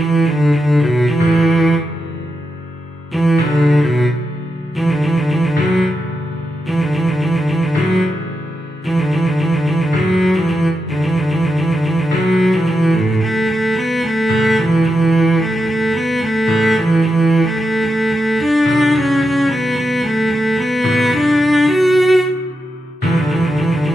Música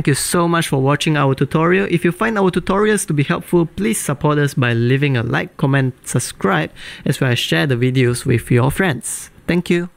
Thank you so much for watching our tutorial. If you find our tutorials to be helpful, please support us by leaving a like, comment, subscribe, as well as share the videos with your friends. Thank you.